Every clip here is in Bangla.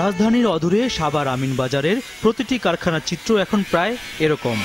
রাজধানীর অদূরে সাবার আমিন বাজারের প্রতিটি কারখানার চিত্র এখন প্রায় এরকম।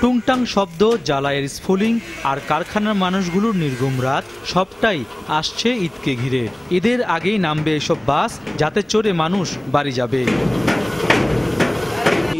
টুংটাং শব্দ, জ্বালায়ের স্ফুলিং আর কারখানার মানুষগুলোর নির্গুম রাত সবটাই আসছে ঈদকে ঘিরে। ঈদের আগেই নামবে এসব বাস, যাতে চড়ে মানুষ বাড়ি যাবে।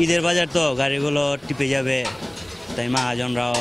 ঈদের বাজার তো গাড়িগুলো টিপে যাবে। তাই মহাজনরাও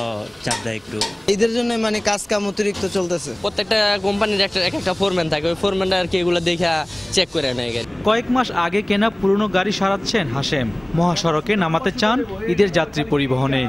চাপ দেয় একটু। ঈদের জন্য মানে কাজ কাম অতিরিক্ত চলতেছে। প্রত্যেকটা কোম্পানির একটা এক একটা ফোরম্যান থাকে। ওই ফোরম্যানটা আর কি এগুলো দেখা চেক করে নেয় কয়েক মাস আগে কেনা পুরনো গাড়ি সারাচ্ছেন হাসেম মহাসড়কে নামাতে চান ঈদের যাত্রী পরিবহনে।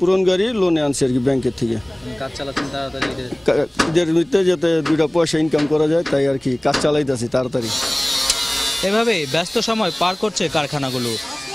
পুরন গাড়ি লোনে আনছি আর কি ব্যাংকের থেকে। কাজ চালাচ্ছেন তাড়াতাড়ি ঈদের। মধ্যে যাতে দুইটা পয়সা ইনকাম করা যায় তাই আর কি কাজ চালাইতেছি তাড়াতাড়ি। এভাবে ব্যস্ত সময় পার করছে কারখানাগুলো।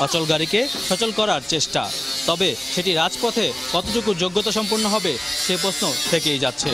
অচল গাড়িকে সচল করার চেষ্টা। তবে সেটি রাজপথে কতটুকু যোগ্যতা সম্পন্ন হবে সে প্রশ্ন থেকেই যাচ্ছে।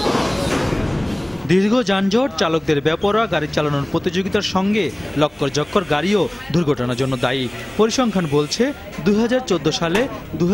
দীর্ঘ যানজট, চালকদের বেপরোয়া গাড়ি চালানোর প্রতিযোগিতার সঙ্গে লক্কর জক্কর গাড়িও দুর্ঘটনার জন্য দায়ী। পরিসংখ্যান বলছে দু হাজার চোদ্দ সালে দু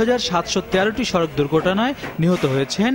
তেরোটি সড়ক দুর্ঘটনায় নিহত হয়েছেন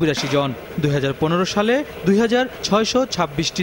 বিরাশি জন। দু হাজার পনেরো সালে দুই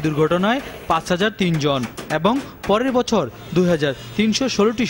দুর্ঘটনায় পাঁচ হাজার তিন জন এবং পরের বছর দুই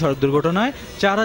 সড়ক দুর্ঘটনায় চার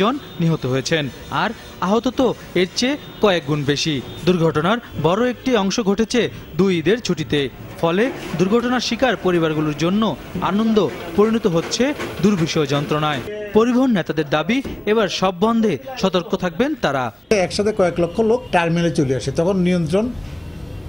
জন নিহত হয়েছেন। আর আহত তো এর চেয়ে কয়েক গুণ বেশি। দুর্ঘটনার বড় একটি অংশ ঘটেছে দুই ঈদের ছুটিতে। ফলে দুর্ঘটনার শিকার পরিবারগুলোর জন্য আনন্দ পরিণত হচ্ছে দুর্বিষহ যন্ত্রণায়। পরিবহন নেতাদের দাবি, এবার সব বন্ধে সতর্ক থাকবেন তারা। একসাথে কয়েক লক্ষ লোক টার্মিনালে চলে আসে, তখন নিয়ন্ত্রণ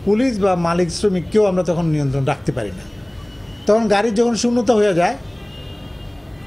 পুলিশ বা মালিক শ্রমিক কেউ আমরা তখন নিয়ন্ত্রণ রাখতে পারি না। তখন গাড়ির যখন শূন্যতা হয়ে যায়,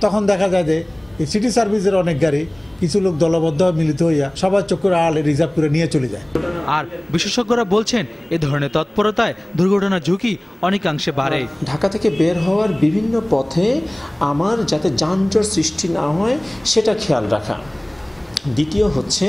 তখন দেখা যায় যে সিটি সার্ভিসের অনেক গাড়ি কিছু লোক দলবদ্ধ মিলিত হইয়া সবার চক্কর আড়ালে রিজার্ভ করে নিয়ে চলে যায়। আর বিশেষজ্ঞরা বলছেন এ ধরনের তৎপরতায় দুর্ঘটনার ঝুঁকি অনেকাংশে বাড়ে। ঢাকা থেকে বের হওয়ার বিভিন্ন পথে আমার যাতে যানজট সৃষ্টি না হয় সেটা খেয়াল রাখা। দ্বিতীয় হচ্ছে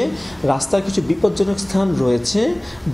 রাস্তার কিছু বিপজ্জনক স্থান রয়েছে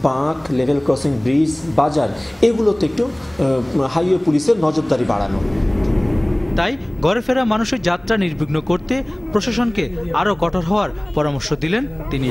বাঁক লেভেল ক্রসিং ব্রিজ বাজার এগুলোতে একটু হাইওয়ে পুলিশের নজরদারি বাড়ানো। তাই ঘরে ফেরা মানুষের যাত্রা নির্বিঘ্ন করতে প্রশাসনকে আরও কঠোর হওয়ার পরামর্শ দিলেন তিনি।